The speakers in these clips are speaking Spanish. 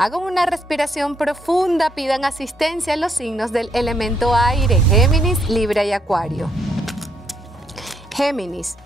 Hagan una respiración profunda, pidan asistencia a los signos del elemento aire, Géminis, Libra y Acuario. Géminis.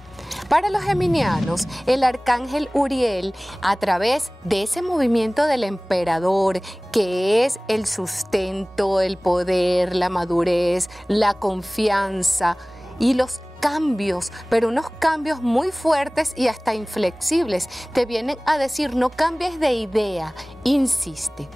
Para los geminianos, el arcángel Uriel, a través de ese movimiento del emperador, que es el sustento, el poder, la madurez, la confianza y los cambios, pero unos cambios muy fuertes y hasta inflexibles. Te vienen a decir, no cambies de idea, insiste.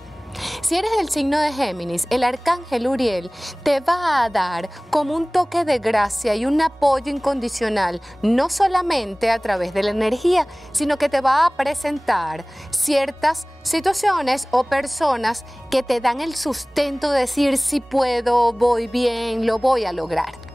Si eres del signo de Géminis, el arcángel Uriel te va a dar como un toque de gracia y un apoyo incondicional, no solamente a través de la energía, sino que te va a presentar ciertas situaciones o personas que te dan el sustento de decir si puedo, voy bien, lo voy a lograr.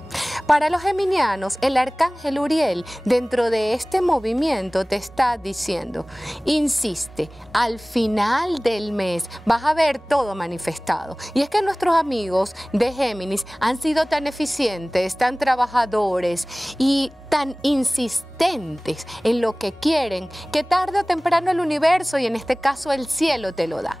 Para los geminianos, el arcángel Uriel dentro de este movimiento te está diciendo, insiste, al final del mes vas a ver todo manifestado. Y es que nuestros amigos de Géminis han sido tan eficientes, tan trabajadores y tan insistentes en lo que quieren, que tarde o temprano el universo y en este caso el cielo te lo da.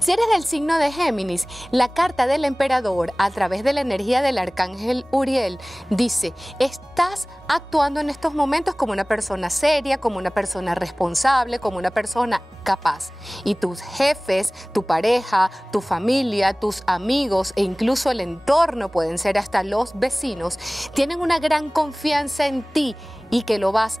Si eres del signo de Géminis, la carta del emperador a través de la energía del arcángel Uriel dice, estás actuando en estos momentos como una persona seria, como una persona responsable, como una persona capaz. Y tus jefes, tu pareja, tu familia, tus amigos e incluso el entorno, pueden ser hasta los vecinos, tienen una gran confianza en ti y que lo vas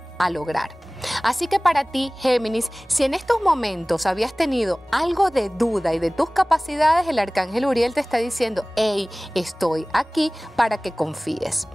a lograr. Así que para ti, Géminis, si en estos momentos habías tenido algo de duda y de tus capacidades, el arcángel Uriel te está diciendo, hey, estoy aquí para que confíes.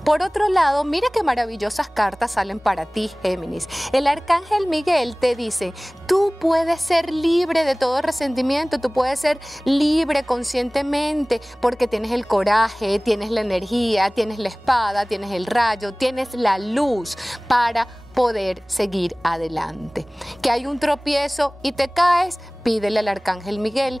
Por otro lado, mira qué maravillosas cartas salen para ti, Géminis. El arcángel Miguel te dice, tú puedes ser libre de todo resentimiento, tú puedes ser libre conscientemente porque tienes el coraje, tienes la energía, tienes la espada, tienes el rayo, tienes la luz para poder seguir adelante. Que hay un tropiezo y te caes, pídele al arcángel Miguel.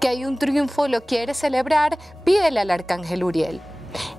Que hay un triunfo y lo quieres celebrar, pídele al arcángel Uriel.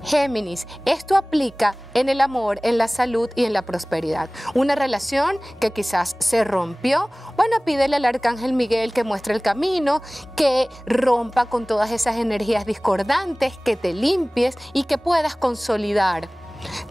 Géminis, esto aplica en el amor, en la salud y en la prosperidad. Una relación que quizás se rompió, bueno, pídele al arcángel Miguel que muestre el camino, que rompa con todas esas energías discordantes, que te limpies y que puedas consolidar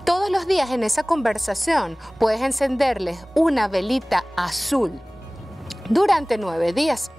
todos los días en esa conversación puedes encenderles una velita azul durante nueve días.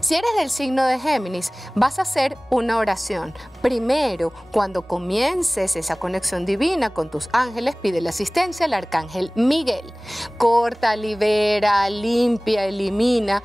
Si eres del signo de Géminis, vas a hacer una oración. Primero, cuando comiences esa conexión divina con tus ángeles, pide la asistencia al arcángel Miguel. Corta, libera, limpia, elimina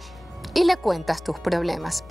y le cuentas tus problemas.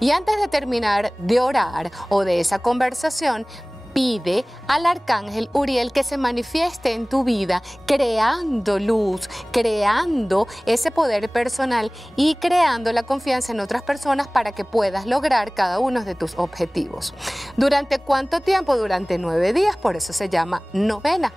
Y antes de terminar de orar o de esa conversación, pide al arcángel Uriel que se manifieste en tu vida, creando luz, creando ese poder personal y creando la confianza en otras personas para que puedas lograr cada uno de tus objetivos. ¿Durante cuánto tiempo? Durante nueve días, por eso se llama novena.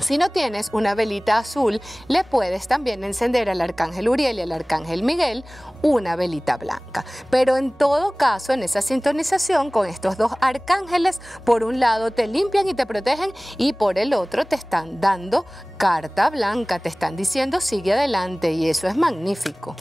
Si no tienes una velita azul, le puedes también encender al arcángel Uriel y al arcángel Miguel una velita blanca. Pero en todo caso, en esa sintonización con estos dos arcángeles, por un lado te limpian y te protegen y por el otro te están dando carta blanca, te están diciendo sigue adelante y eso es magnífico.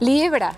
Libra,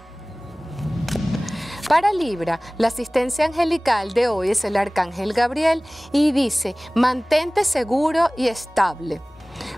para Libra, la asistencia angelical de hoy es el Arcángel Gabriel y dice, mantente seguro y estable.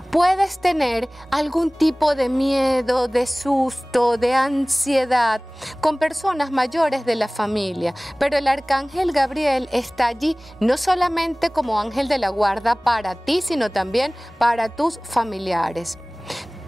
Puedes tener algún tipo de miedo, de susto, de ansiedad con personas mayores de la familia, pero el arcángel Gabriel está allí no solamente como ángel de la guarda para ti, sino también para tus familiares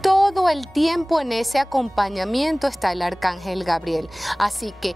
todo el tiempo en ese acompañamiento está el arcángel Gabriel. Así que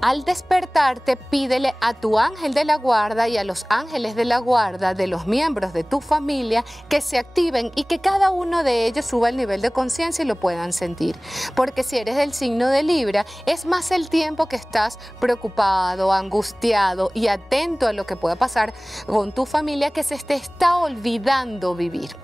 al despertarte, pídele a tu ángel de la guarda y a los ángeles de la guarda de los miembros de tu familia que se activen y que cada uno de ellos suba el nivel de conciencia y lo puedan sentir. Porque si eres del signo de Libra, es más el tiempo que estás preocupado, angustiado y atento a lo que pueda pasar con tu familia que se te está olvidando vivir.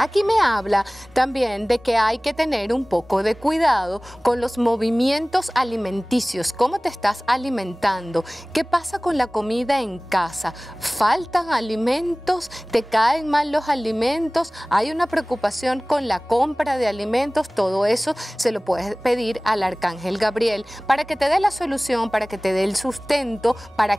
Aquí me habla también de que hay que tener un poco de cuidado con los movimientos alimenticios, cómo te estás alimentando, qué pasa con la comida en casa, faltan alimentos, te caen mal los alimentos, hay una preocupación con la compra de alimentos, todo eso se lo puedes pedir al arcángel Gabriel para que te dé la solución, para que te dé el sustento, para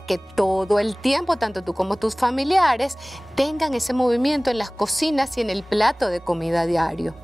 que todo el tiempo, tanto tú como tus familiares, tengan ese movimiento en las cocinas y en el plato de comida diario.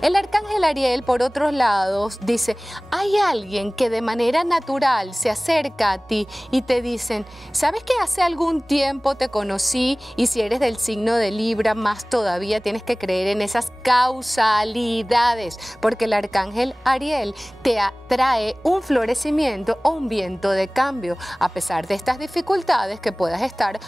El arcángel Ariel, por otros lados, dice, hay alguien que de manera natural se acerca a ti y te dicen, ¿sabes que hace algún tiempo te conocí y si eres del signo de Libra, más todavía tienes que creer en esas causalidades? Porque el arcángel Ariel te atrae un florecimiento o un viento de cambio. A pesar de estas dificultades que puedas estar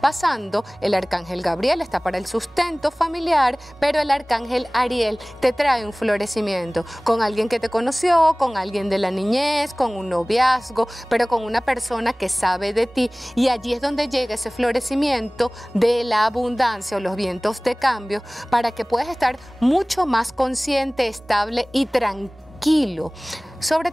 pasando, el arcángel Gabriel está para el sustento familiar, pero el arcángel Ariel te trae un florecimiento con alguien que te conoció, con alguien de la niñez, con un noviazgo, pero con una persona que sabe de ti. Y allí es donde llega ese florecimiento de la abundancia o los vientos de cambio para que puedas estar mucho más consciente, estable y tranquilo sobre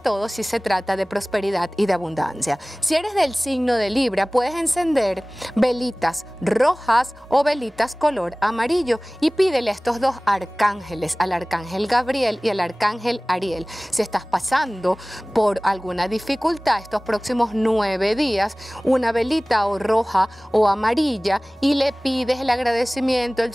todo si se trata de prosperidad y de abundancia. Si eres del signo de Libra, puedes encender velitas rojas o velitas color amarillo y pídele a estos dos arcángeles, al arcángel Gabriel y al arcángel Ariel. Si estás pasando por alguna dificultad estos próximos nueve días, una velita o roja o amarilla y le pides el agradecimiento, el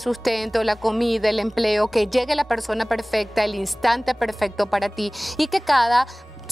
sustento, la comida, el empleo, que llegue la persona perfecta, el instante perfecto para ti y que cada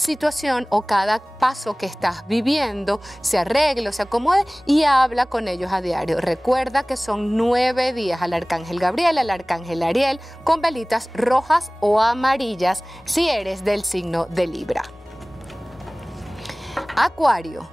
situación o cada paso que estás viviendo se arregle o se acomode y habla con ellos a diario. Recuerda que son nueve días al Arcángel Gabriel, al Arcángel Ariel, con velitas rojas o amarillas si eres del signo de Libra. Acuario.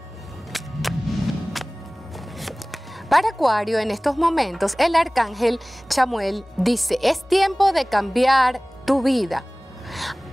Para Acuario, en estos momentos, el arcángel Chamuel dice, es tiempo de cambiar tu vida.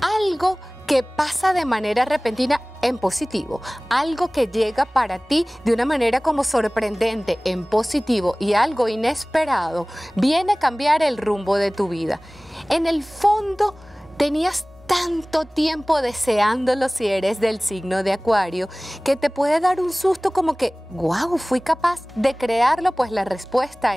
Algo que pasa de manera repentina en positivo, algo que llega para ti de una manera como sorprendente en positivo y algo inesperado, viene a cambiar el rumbo de tu vida. En el fondo tenías tanto tiempo deseándolo si eres del signo de Acuario, que te puede dar un susto como que, wow, fui capaz de crearlo, pues la respuesta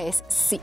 es sí.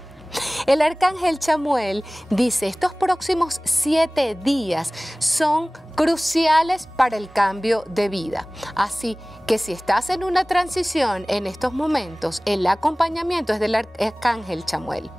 El arcángel Chamuel dice, estos próximos siete días son cruciales para el cambio de vida. Así que si estás en una transición en estos momentos, el acompañamiento es del arcángel Chamuel.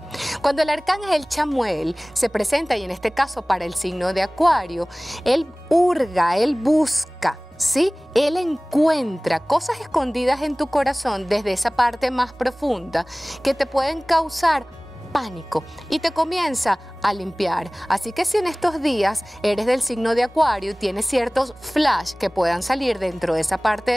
Cuando el arcángel Chamuel se presenta, y en este caso para el signo de Acuario, él hurga, él busca ¿sí? Él encuentra cosas escondidas en tu corazón desde esa parte más profunda que te pueden causar pánico y te comienza a limpiar. Así que si en estos días eres del signo de Acuario y tienes ciertos flash que puedan salir dentro de esa parte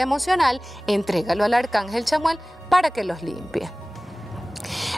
emocional, entrégalo al arcángel Chamuel para que los limpie.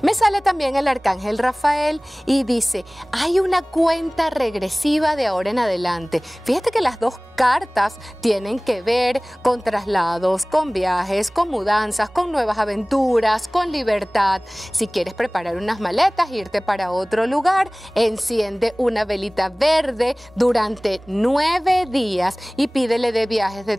Me sale también el arcángel Rafael y dice, hay una cuenta regresiva de ahora en adelante. Fíjate que las dos cartas tienen que ver con traslados, con viajes, con mudanzas, con nuevas aventuras, con libertad. Si quieres preparar unas maletas, irte para otro lugar, enciende una velita verde durante nueve días y pídele de viajes, de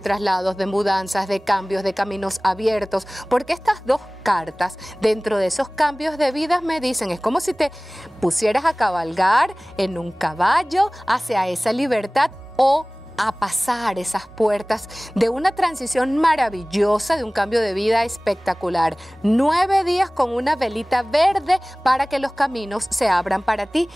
traslados, de mudanzas, de cambios, de caminos abiertos, porque estas dos cartas dentro de esos cambios de vida me dicen, es como si te pusieras a cabalgar en un caballo hacia esa libertad o a pasar esas puertas de una transición maravillosa, de un cambio de vida espectacular. Nueve días con una velita verde para que los caminos se abran para ti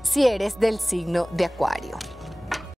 si eres del signo de Acuario.